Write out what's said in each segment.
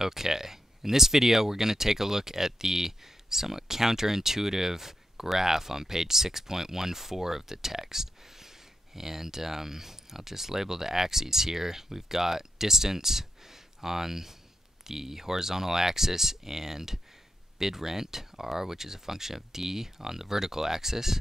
Okay, in this video we're going to take a look at the somewhat counterintuitive graph on page 6.14 of the text. And um, I'll just label the axes here. We've got distance on the horizontal axis and bid rent, R, which is a function of D, on the vertical axis.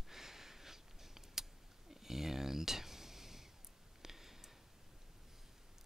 And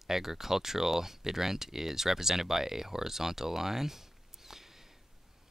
agricultural bid rent is represented by a horizontal line.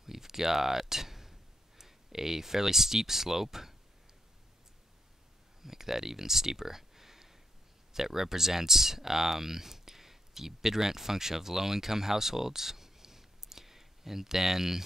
We've got a fairly steep slope, make that even steeper, that represents um, the bid rent function of low income households. And then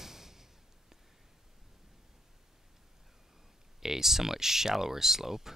a somewhat shallower slope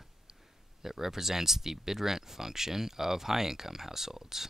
that represents the bid rent function of high income households.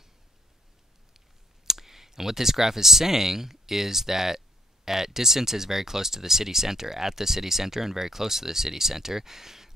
And what this graph is saying is that at distances very close to the city center, at the city center and very close to the city center,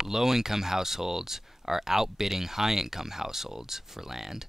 low income households are outbidding high income households for land.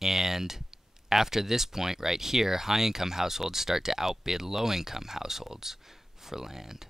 And after this point right here, high income households start to outbid low income households for land.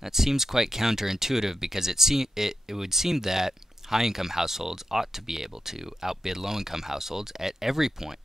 That seems quite counterintuitive because it, se it, it would seem that high-income households ought to be able to outbid low-income households at every point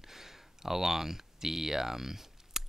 along the um,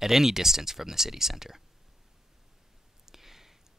at any distance from the city center.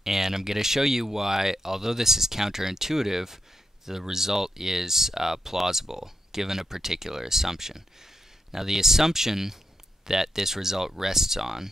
And I'm going to show you why, although this is counterintuitive, the result is uh, plausible given a particular assumption. Now the assumption that this result rests on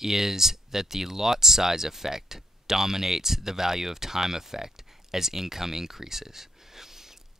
is that the lot size effect dominates the value of time effect as income increases.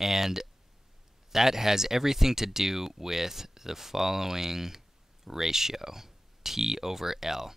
And that has everything to do with the following ratio, T over L.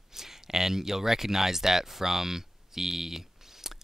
And you'll recognize that from the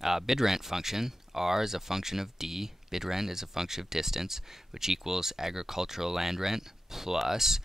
uh, bid rent function. R is a function of D, bid rent is a function of distance, which equals agricultural land rent plus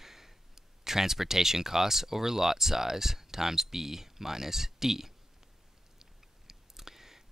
transportation costs over lot size times B minus D.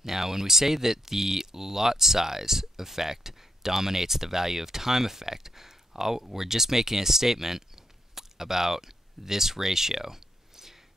Now, when we say that the lot size effect dominates the value of time effect, we're just making a statement about this ratio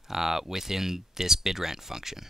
uh, within this bid rent function.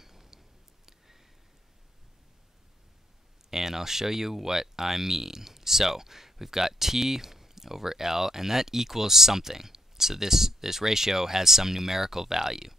And I'll show you what I mean. So, we've got T over L, and that equals something. So this, this ratio has some numerical value.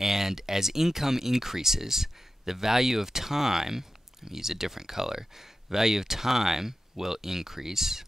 And as income increases, the value of time, use a different color, value of time will increase,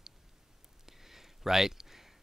right?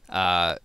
Uh,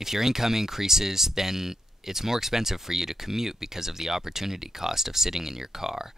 if your income increases, then it's more expensive for you to commute because of the opportunity cost of sitting in your car.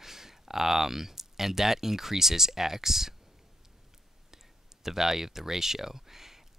Um, and that increases x, the value of the ratio.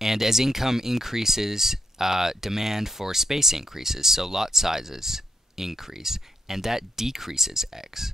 And as income increases, uh, demand for space increases, so lot sizes increase and that decreases x.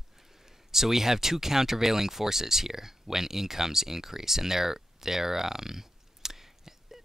So we have two countervailing forces here when incomes increase, and they're they're um,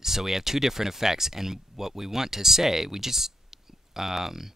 so we have two different effects. And what we want to say, we just um,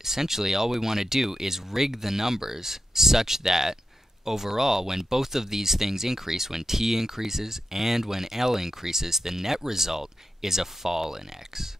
essentially all we want to do is rig the numbers such that overall, when both of these things increase, when t increases and when l increases, the net result is a fall in x.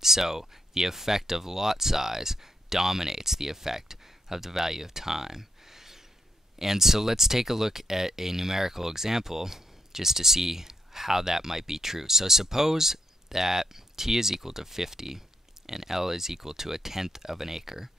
So the effect of lot size dominates the effect of the value of time. And so let's take a look at a numerical example just to see how that might be true. So suppose that t is equal to 50 and L is equal to a tenth of an acre.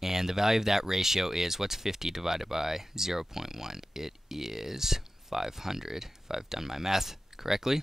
And the value of that ratio is, what's 50 divided by 0.1? It is 500, if I've done my math correctly.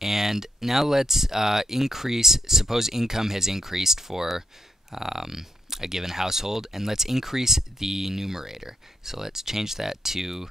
And now let's uh, increase, suppose income has increased for um, a given household, and let's increase the numerator. So let's change that to,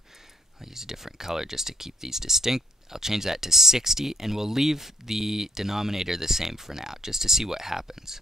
I'll use a different color just to keep these distinct. I'll change that to 60, and we'll leave the denominator the same for now, just to see what happens.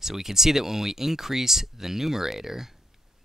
So we can see that when we increase the numerator,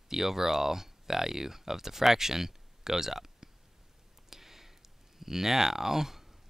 the overall value of the fraction goes up. Now,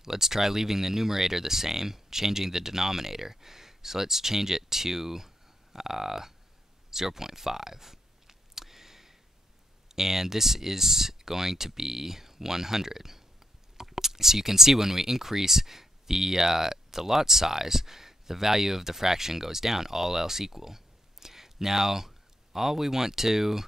Let's try leaving the numerator the same, changing the denominator. So let's change it to uh, 0.5. And this is going to be 100. So you can see when we increase the, uh, the lot size, the value of the fraction goes down, all else equal. Now, all we want to,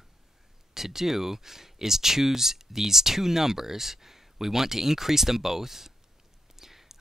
to do is choose these two numbers. We want to increase them both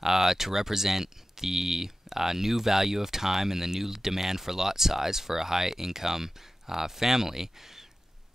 uh, to represent the uh, new value of time and the new demand for lot size for a high income uh, family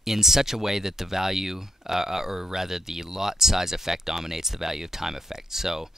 in such a way that the value, uh, uh, or rather the lot size effect dominates the value of time effect. So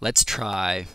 let's try,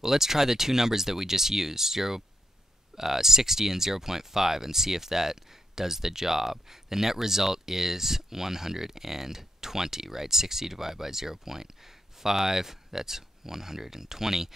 well let's try the two numbers that we just used, 0, uh, 60 and 0.5 and see if that does the job. The net result is 120, right? 60 divided by 0.5, that's 120.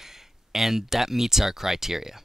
And that meets our criteria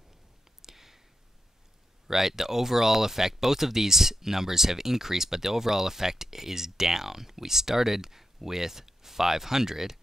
right? The overall effect, both of these numbers have increased, but the overall effect is down. We started with 500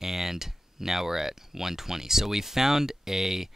and now we're at 120. So we found a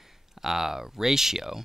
uh, ratio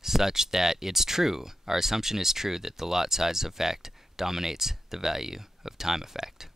such that it's true, our assumption is true that the lot size effect dominates the value of time effect.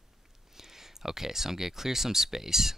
Okay, so I'm going to clear some space.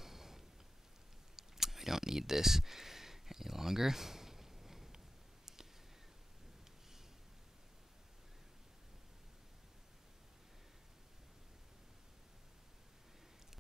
We don't need this any longer.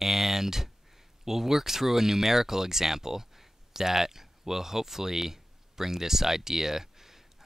and we'll work through a numerical example that will hopefully bring this idea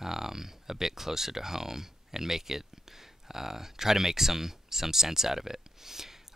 um, a bit closer to home and make it uh, try to make some some sense out of it.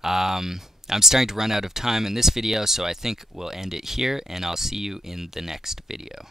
Um, I'm starting to run out of time in this video so I think we'll end it here and I'll see you in the next video.